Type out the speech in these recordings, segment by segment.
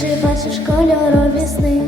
чи бачиш кольорові сни.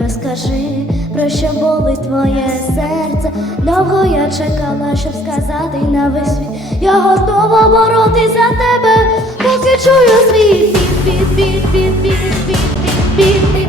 Розкажи, про що болить твоє серце. Довго я чекала, щоб сказати на весь світ. Я готова боротись за тебе, поки чую світ. Біт, біт, біт, біт, біт, біт, біт, біт.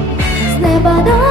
З неба дощем,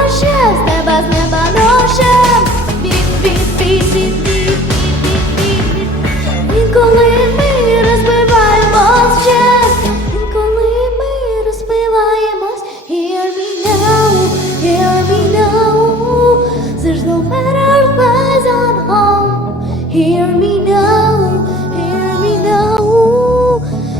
for me.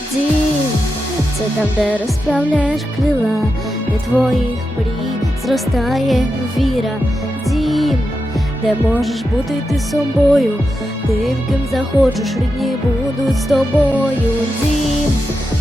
Дім, це там, де розправляєш крила, де твоїх мрій зростає віра. Дім, де можеш бути ти собою, тим, ким захочеш, рідні будуть з тобою. Дім,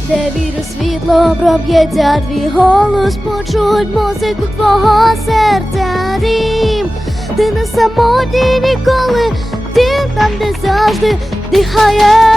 де вірю світло проб'ється, твій голос почуть музику твого серця. Дім, ти не самотній ніколи, дім там, де завжди дихає.